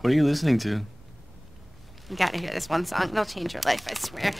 What are you listening to? You gotta hear this one song. It'll change your life, I swear.